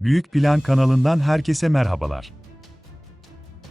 Büyük Plan kanalından herkese merhabalar.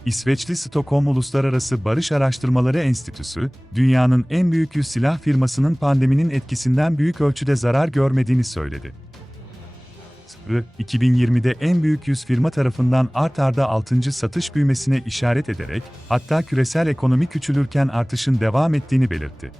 İsveçli Stockholm Uluslararası Barış Araştırmaları Enstitüsü, dünyanın en büyük yüz silah firmasının pandeminin etkisinden büyük ölçüde zarar görmediğini söyledi. SPRI, 2020'de en büyük yüz firma tarafından art arda 6. satış büyümesine işaret ederek, hatta küresel ekonomi küçülürken artışın devam ettiğini belirtti.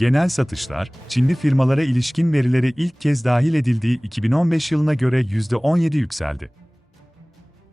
Genel satışlar, Çinli firmalara ilişkin verileri ilk kez dahil edildiği 2015 yılına göre %17 yükseldi.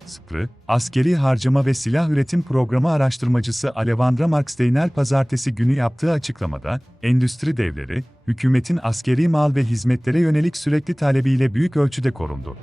SPRI, Askeri Harcama ve Silah Üretim Programı araştırmacısı Alevandra Marksteiner pazartesi günü yaptığı açıklamada, endüstri devleri, hükümetin askeri mal ve hizmetlere yönelik sürekli talebiyle büyük ölçüde korundu.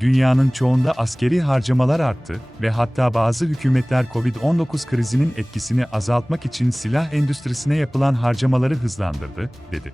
Dünyanın çoğunda askeri harcamalar arttı ve hatta bazı hükümetler Covid-19 krizinin etkisini azaltmak için silah endüstrisine yapılan harcamaları hızlandırdı, dedi.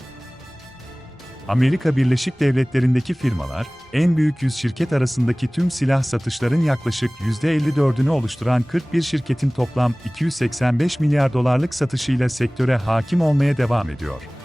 Amerika Birleşik Devletleri'ndeki firmalar, en büyük 100 şirket arasındaki tüm silah satışların yaklaşık %54'ünü oluşturan 41 şirketin toplam 285 milyar dolarlık satışıyla sektöre hakim olmaya devam ediyor.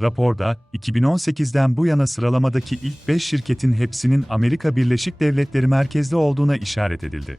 Raporda, 2018'den bu yana sıralamadaki ilk 5 şirketin hepsinin Amerika Birleşik Devletleri merkezli olduğuna işaret edildi.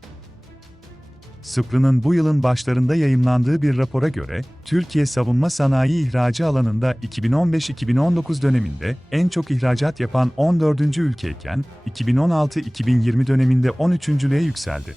SPRI'nin bu yılın başlarında yayımlandığı bir rapora göre, Türkiye savunma sanayi ihracı alanında 2015-2019 döneminde en çok ihracat yapan 14. ülkeyken, 2016-2020 döneminde 13.lüğe yükseldi.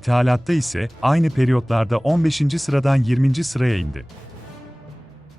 İthalatta ise aynı periyotlarda 15. sıradan 20. sıraya indi.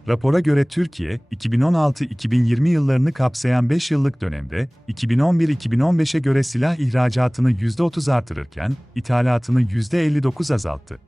Rapora göre Türkiye, 2016-2020 yıllarını kapsayan 5 yıllık dönemde, 2011-2015'e göre silah ihracatını %30 artırırken, ithalatını %59 azalttı.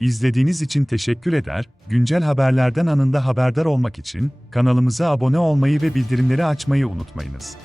İzlediğiniz için teşekkür eder, güncel haberlerden anında haberdar olmak için kanalımıza abone olmayı ve bildirimleri açmayı unutmayınız.